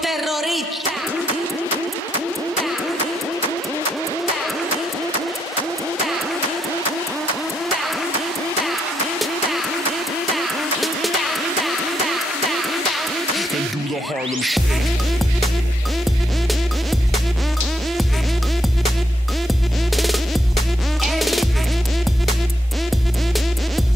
terrorista. do the Harlem Shake.